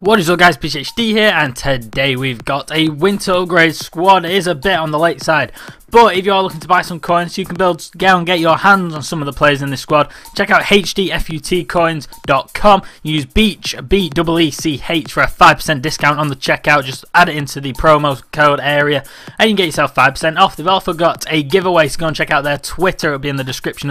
What is up guys, PhD here and today we've got a winter upgrade squad. It is a bit on the late side, but if you are looking to buy some coins you can build, go and get your hands on some of the players in this squad, check out hdfutcoins.com. Use Beech, B-E-E-C-H for a 5% discount on the checkout. Just add it into the promo code area and you can get yourself 5% off. They've also got a giveaway, so go and check out their Twitter. It'll be in the description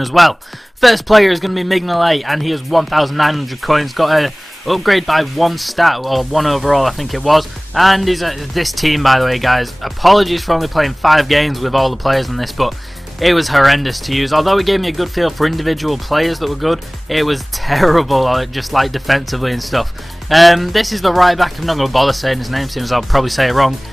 as well. First player is going to be Mignolet and he has 1,900 coins. Got a upgrade by one stat or one overall I think it was. And he's a, this team by the way guys apologies for only playing five games with all the players in this but it was horrendous to use. Although it gave me a good feel for individual players that were good it was terrible uh, just like defensively and stuff. Um, this is the right back. I'm not going to bother saying his name since I'll probably say it wrong.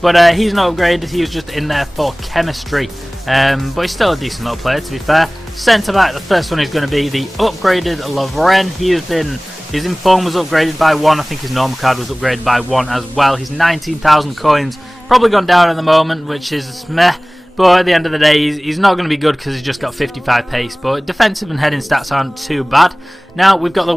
But uh, he's not upgraded he was just in there for chemistry. Um, but he's still a decent little player to be fair. Centre back the first one is going to be the upgraded Lovren. He has been his inform was upgraded by one. I think his normal card was upgraded by one as well. His 19,000 coins probably gone down at the moment, which is meh. But at the end of the day, he's, not going to be good because he's just got 55 pace. But defensive and heading stats aren't too bad. Now, we've got the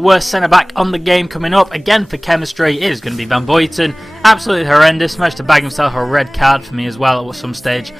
worst centre-back on the game coming up. Again, for chemistry, it is going to be Van Buyten. Absolutely horrendous. Managed to bag himself a red card for me as well at some stage.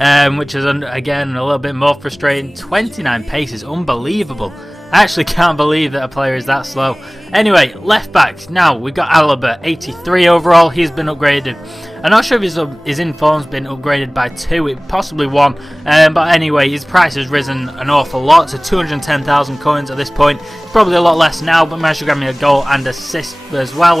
Um, which is, again, a little bit more frustrating. 29 pace is unbelievable. I actually can't believe that a player is that slow. Anyway, left back. Now, we've got Alaba, 83 overall. He's been upgraded. I'm not sure if his, his inform's been upgraded by two, it possibly one. Um, but anyway, his price has risen an awful lot to 210,000 coins at this point. Probably a lot less now, but managed to grab me a goal and assist as well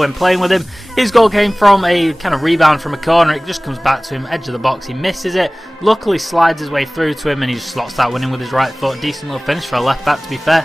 when playing with him. His goal came from a kind of rebound from a corner. It just comes back to him, edge of the box. He misses it. Luckily, slides his way through to him and he just slots that in with his right foot. Decent little finish for a left back, to be fair.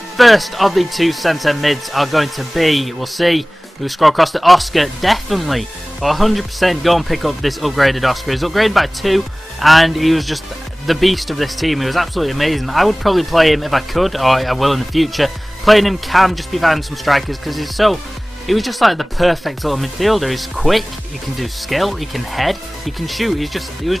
First of the two centre mids are going to be, we'll see, we scroll across to Oscar. Definitely, 100% go and pick up this upgraded Oscar. He's upgraded by two, and he was just the beast of this team. He was absolutely amazing. I would probably play him if I could, or I will in the future. Playing him can just be finding some strikers because he's so. He was just like the perfect little midfielder. He's quick. He can do skill. He can head. He can shoot. He's just. He was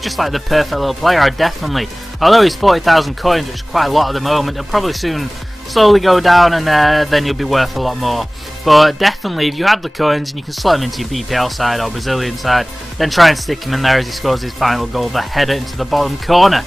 just like the perfect little player. I definitely. Although he's 40,000 coins, which is quite a lot at the moment, he'll probably soon slowly go down and uh, then you'll be worth a lot more. But definitely, if you have the coins and you can slot him into your BPL side or Brazilian side, then try and stick him in there as he scores his final goal, the header into the bottom corner.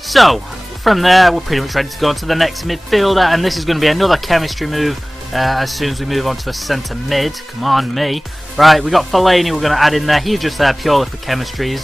So, from there, we're pretty much ready to go on to the next midfielder, and this is going to be another chemistry move uh, as soon as we move on to a centre mid. Come on, me. Right, we got Fellaini we're going to add in there. He's just there purely for chemistry.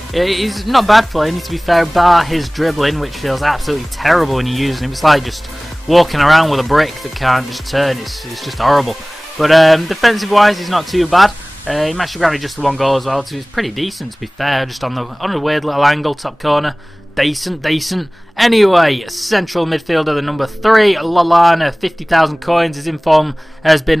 He's, not bad Fellaini, to be fair, bar his dribbling, which feels absolutely terrible when you're using him. It's like just walking around with a brick that can't just turn. It's, it's just horrible. But um, defensive wise, he's not too bad. Uh, he managed to grab me just the one goal as well, so he's pretty decent to be fair. Just on the on a weird little angle, top corner. Decent, decent. Anyway, central midfielder, the number three, Lallana, 50,000 coins. His inform has been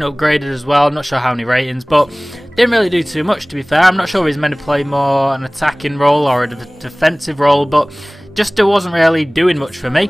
upgraded as well. Not sure how many ratings, but didn't really do too much to be fair. I'm not sure he's meant to play more an attacking role or a defensive role, but just wasn't really doing much for me.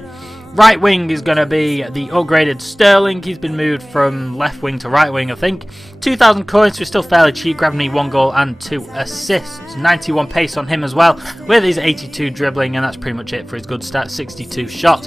Right wing is going to be the upgraded Sterling. He's been moved from left wing to right wing, I think. 2,000 coins, so still fairly cheap, grabbing me one goal and two assists. 91 pace on him as well, with his 82 dribbling, and that's pretty much it for his good stats, 62 shot.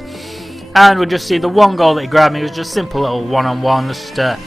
And we'll just see the one goal that he grabbed me was just simple little one-on-one, -on -one, just uh,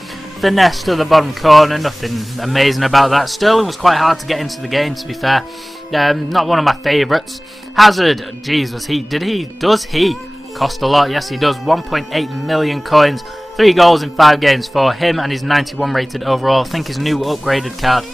finesse to the bottom corner, nothing amazing about that. Sterling was quite hard to get into the game, to be fair. Um, not one of my favourites. Hazard, was he, did he, does he Cost a lot, yes he does. 1.8 million coins. Three goals in five games for him and his 91 rated overall. I think his new upgraded card.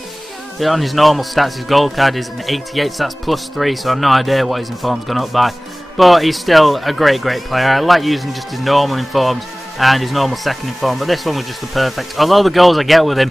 On his normal stats, his gold card is an 88, so that's plus 3, so I've no idea what his inform's gone up by. But he's still a great, great player. I like using just his normal informs and his normal second inform, but this one was just the perfect. Although the goals I get with him,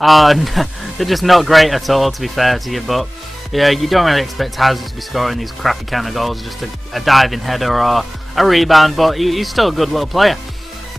are they're just not great at all, to be fair to you, but yeah, you don't really expect Hazard to be scoring these crappy kind of goals, just a, a diving header or a rebound, but he, he's still a good little player.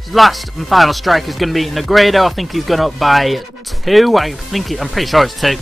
His last and final strike is going to be Negredo. I think he's gone up by two. I think he, I'm pretty sure it's two.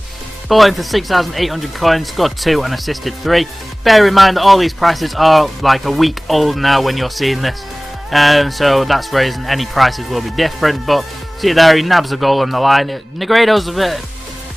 Bought him for 6,800 coins, scored two and assisted three. Bear in mind that all these prices are like a week old now when you're seeing this. Um, so that's reason any prices will be different. But see there, he nabs a goal on the line. Negredo's a bit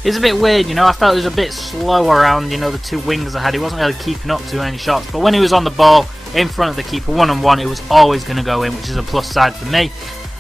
it's a bit weird, you know. I felt it was a bit slow around, you know, the two wings I had. He wasn't really keeping up to any shots. But when he was on the ball in front of the keeper, one on one, it was always going to go in, which is a plus side for me.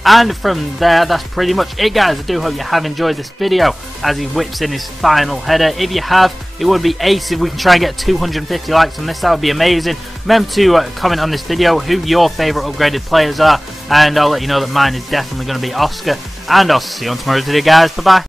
And from there, that's pretty much it guys. I do hope you have enjoyed this video as he whips in his final header. If you have, it would be ace if we can try and get 250 likes on this. That would be amazing. Remember to uh, comment on this video who your favourite upgraded players are. And I'll let you know that mine is definitely going to be Oscar. And I'll see you on tomorrow's video guys. Bye bye.